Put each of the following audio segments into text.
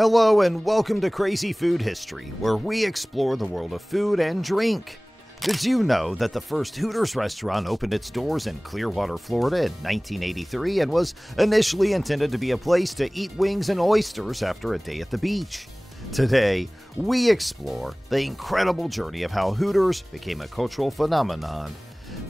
Hello, and welcome to Crazy Food History, where we explore the world of food and drink. Did you know that the first Hooters restaurant opened its doors in Clearwater, Florida in 1983 and was initially intended to be a place to eat wings and oysters after a day at the beach? Today, we explore the incredible journey of how Hooters became a cultural phenomenon,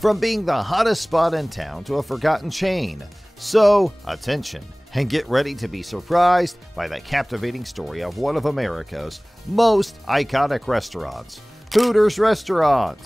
from being the hottest spot in town to a forgotten chain. So, attention and get ready to be surprised by the captivating story of one of America's most iconic restaurants, Hooters Restaurant.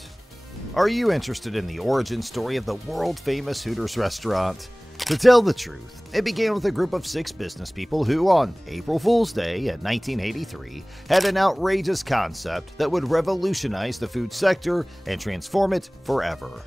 Are you interested in the origin story of the world famous Hooters restaurant? To tell the truth, it began with a group of six business people who, on April Fool's Day in 1983, had an outrageous concept that would revolutionize the food sector and transform it forever.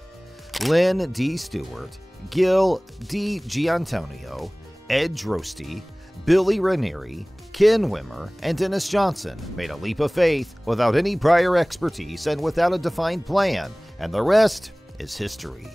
Lynn D. Stewart, Gil DiGiannantonio, Ed Droste, Billy Ranieri, Ken Wimmer, and Dennis Johnson made a leap of faith without any prior expertise and without a defined plan, and the rest is history.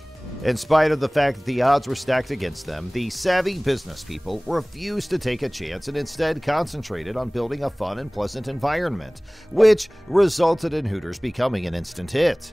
In spite of the fact that the odds were stacked against them, the savvy business people refused to take a chance and instead concentrated on building a fun and pleasant environment, which resulted in Hooters becoming an instant hit.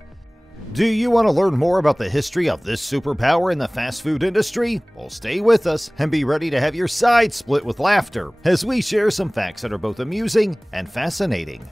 Do you want to learn more about the history of this superpower in the fast food industry? Well, stay with us and be ready to have your sides split with laughter as we share some facts that are both amusing and fascinating.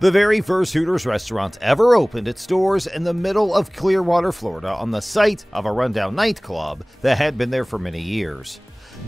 The very first Hooters restaurant ever opened its doors in the middle of Clearwater, Florida, on the site of a rundown nightclub that had been there for many years.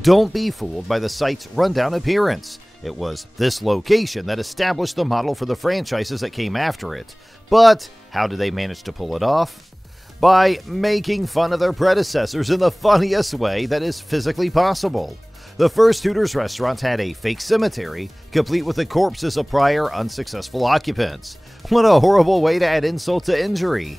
Don't be fooled by the site's rundown appearance. It was this location that established the model for the franchises that came after it. But how did they manage to pull it off? By making fun of their predecessors in the funniest way that is physically possible. The first Hooters restaurant had a fake cemetery, complete with the corpses of prior unsuccessful occupants. What a horrible way to add insult to injury.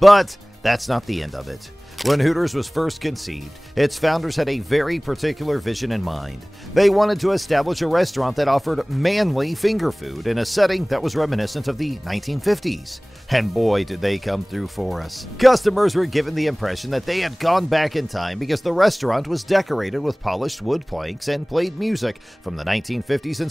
But that's not the end of it. When Hooters was first conceived, its founders had a very particular vision in mind. They wanted to establish a restaurant that offered manly finger food in a setting that was reminiscent of the 1950s. And boy, did they come through for us. Customers were given the impression that they had gone back in time because the restaurant was decorated with polished wood planks and played music from the 1950s and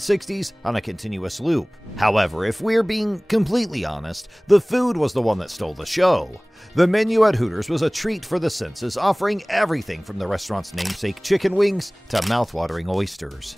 60s on a continuous loop. However, if we're being completely honest, the food was the one that stole the show. The menu at Hooters was a treat for the senses, offering everything from the restaurant's namesake chicken wings to mouthwatering oysters.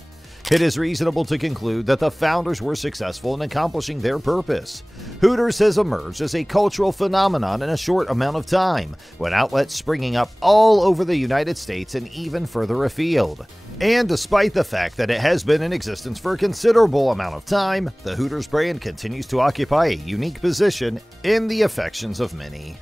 It is reasonable to conclude that the founders were successful in accomplishing their purpose. Hooters has emerged as a cultural phenomenon in a short amount of time, with outlets springing up all over the United States and even further afield. And despite the fact that it has been in existence for a considerable amount of time, the Hooters brand continues to occupy a unique position in the affections of many.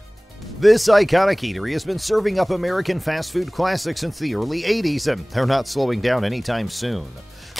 This iconic eatery has been serving up American fast food classics since the early 80s, and they're not slowing down anytime soon.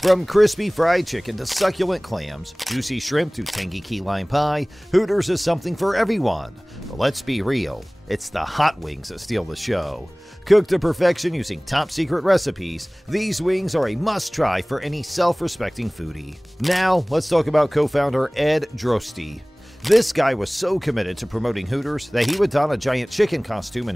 From crispy fried chicken to succulent clams, juicy shrimp to tangy key lime pie, Hooters is something for everyone. But let's be real, it's the hot wings that steal the show. Cooked to perfection using top secret recipes, these wings are a must try for any self respecting foodie. Now, let's talk about co founder Ed Droste. This guy was so committed to promoting Hooters that he would don a giant chicken costume and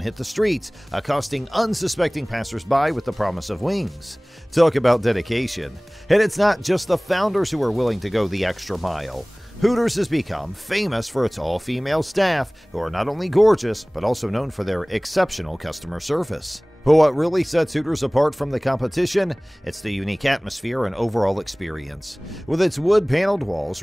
hit the streets, accosting unsuspecting passersby with the promise of wings. Talk about dedication. And it's not just the founders who are willing to go the extra mile. Hooters has become famous for its all female staff, who are not only gorgeous, but also known for their exceptional customer service. But what really sets Hooters apart from the competition? It's the unique atmosphere and overall experience. With its wood paneled walls,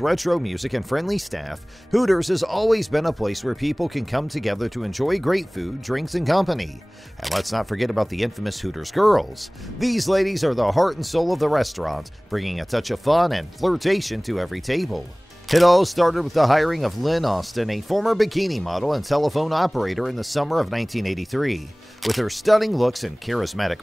retro music, and friendly staff, Hooters has always been a place where people can come together to enjoy great food, drinks, and company. And let's not forget about the infamous Hooters girls. These ladies are the heart and soul of the restaurant, bringing a touch of fun and flirtation to every table. It all started with the hiring of Lynn Austin, a former bikini model and telephone operator in the summer of 1983. With her stunning looks and charismatic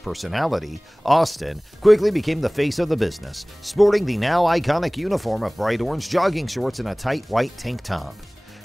personality, Austin quickly became the face of the business, sporting the now iconic uniform of bright orange jogging shorts and a tight white tank top.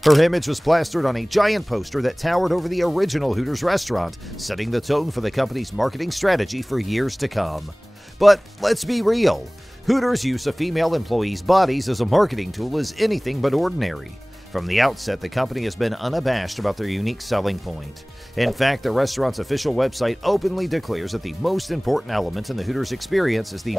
Her image was plastered on a giant poster that towered over the original Hooters restaurant, setting the tone for the company's marketing strategy for years to come. But let's be real Hooters' use of female employees' bodies as a marketing tool is anything but ordinary. From the outset, the company has been unabashed about their unique selling point. In fact, the restaurant's official website openly declares that the most important element in the Hooters experience is the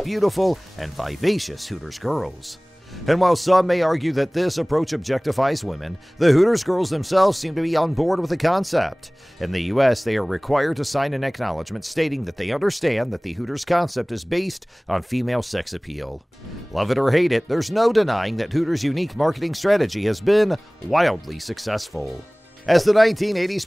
beautiful and vivacious Hooters girls. And while some may argue that this approach objectifies women, the Hooters girls themselves seem to be on board with the concept. In the US, they are required to sign an acknowledgement stating that they understand that the Hooters concept is based on female sex appeal. Love it or hate it, there's no denying that Hooters' unique marketing strategy has been wildly successful. As the 1980s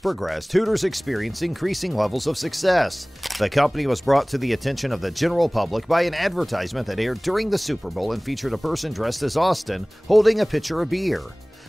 progressed, Hooters experienced increasing levels of success. The company was brought to the attention of the general public by an advertisement that aired during the Super Bowl and featured a person dressed as Austin holding a pitcher of beer.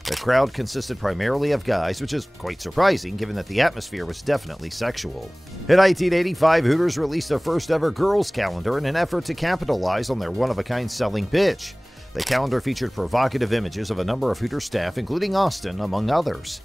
The crowd consisted primarily of guys, which is quite surprising given that the atmosphere was definitely sexual. In 1985, Hooters released their first ever girls calendar in an effort to capitalize on their one of a kind selling pitch. The calendar featured provocative images of a number of Hooters staff, including Austin, among others.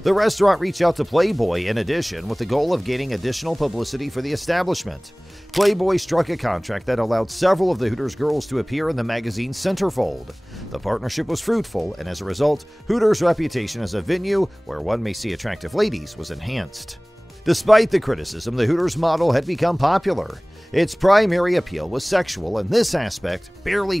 The restaurant reached out to Playboy in addition with the goal of gaining additional publicity for the establishment. Playboy struck a contract that allowed several of the Hooters girls to appear in the magazine's centerfold. The partnership was fruitful, and as a result, Hooters' reputation as a venue where one may see attractive ladies was enhanced. Despite the criticism, the Hooters model had become popular. Its primary appeal was sexual, and this aspect, barely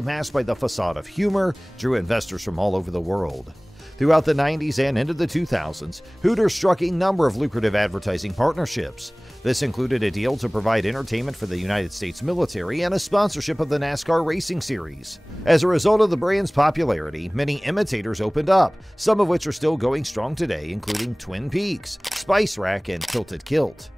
masked by the facade of humor, drew investors from all over the world. Throughout the 90s and into the 2000s, Hooters struck a number of lucrative advertising partnerships. This included a deal to provide entertainment for the United States military and a sponsorship of the NASCAR Racing Series. As a result of the brand's popularity, many imitators opened up, some of which are still going strong today, including Twin Peaks, Spice Rack, and Tilted Kilt.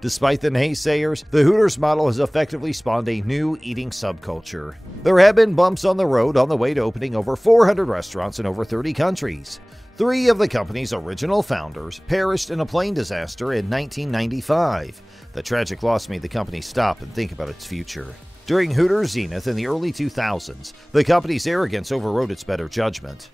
Despite the naysayers, the Hooters model has effectively spawned a new eating subculture. There have been bumps on the road on the way to opening over 400 restaurants in over 30 countries. Three of the company's original founders perished in a plane disaster in 1995. The tragic loss made the company stop and think about its future. During Hooters' zenith in the early 2000s, the company's arrogance overrode its better judgment.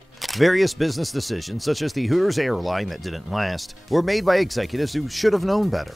Various business decisions, such as the Hooters airline that didn't last, were made by executives who should have known better.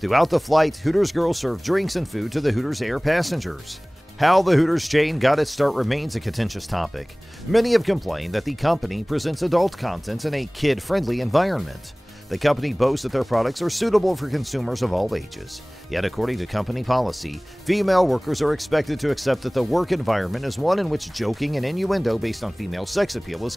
Throughout the flight, Hooters girls served drinks and food to the Hooters Air passengers. How the Hooters chain got its start remains a contentious topic. Many have complained that the company presents adult content in a kid friendly environment. The company boasts that their products are suitable for consumers of all ages. Yet, according to company policy, female workers are expected to accept that the work environment is one in which joking and innuendo based on female sex appeal is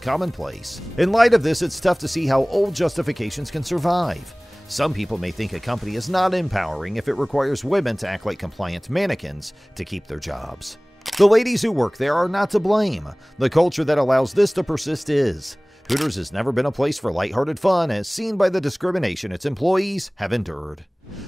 commonplace. In light of this, it's tough to see how old justifications can survive. Some people may think a company is not empowering if it requires women to act like compliant mannequins to keep their jobs. The ladies who work there are not to blame. The culture that allows this to persist is. Hooters has never been a place for lighthearted fun, as seen by the discrimination its employees have endured.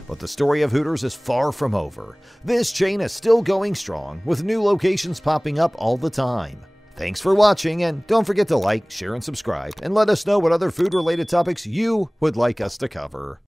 But the story of Hooters is far from over. This chain is still going strong, with new locations popping up all the time. Thanks for watching, and don't forget to like, share, and subscribe, and let us know what other food related topics you would like us to cover.